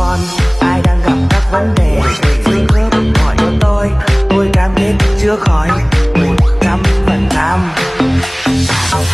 con. Ai đang gặp các vấn đề? Xương khớp hỏi cho tôi. Tôi cam kết chữa khỏi. Một trăm phần trăm.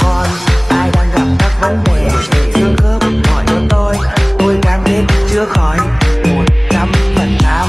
Con. Ai đang gặp các vấn đề? Xương khớp hỏi cho tôi. Tôi cam kết chữa khỏi. Một trăm phần trăm.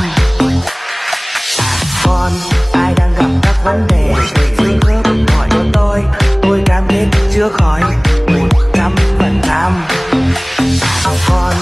Con. Ai đang gặp các vấn đề? Xương khớp hỏi cho tôi. Tôi cam kết chữa khỏi. Một trăm phần trăm. Con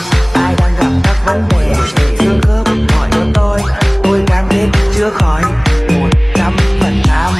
vẫn đang vấn đề xương khớp gọi cho tôi. Tôi cam kết chữa khỏi. Một trăm phần trăm.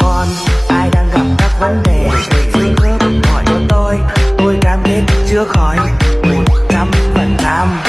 Con, ai đang gặp các vấn đề? Xương khớp gọi cho tôi. Tôi cam kết chữa khỏi. Một trăm phần trăm.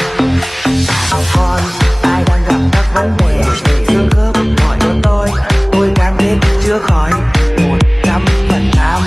Con, ai đang gặp các vấn đề? Xương khớp gọi cho tôi. Tôi cam kết chữa khỏi. Một trăm phần trăm.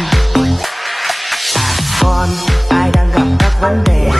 Con, ai đang gặp các vấn đề?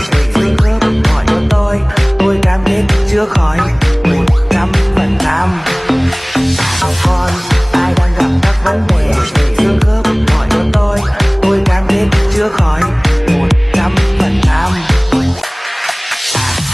Chữa khỏi một trăm phần trăm. Con, ai đang gặp các vấn đề? Xương khớp gọi cho tôi. Tôi cam kết chữa khỏi một trăm phần trăm.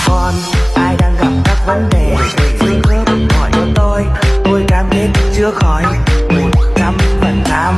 Con, ai đang gặp các vấn đề? Xương khớp gọi cho tôi. Tôi cam kết chữa khỏi một trăm phần trăm.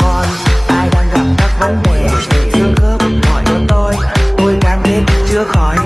Con, ai đang gặp các vấn đề? Xương khớp gọi cho tôi. Tôi cam kết chữa khỏi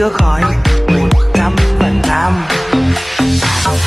chưa khỏi. Một trăm phần trăm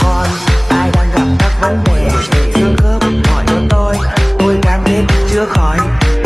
còn ai đang gặp các vấn đề? Xương khớp hỏi cho tôi. Tôi cam kết chưa khỏi.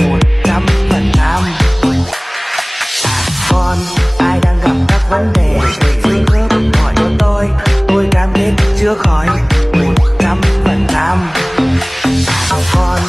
Một trăm phần trăm con, ai đang gặp các vấn đề? Xương khớp hỏi cho tôi. Tôi cam kết chưa khỏi. Một trăm phần trăm còn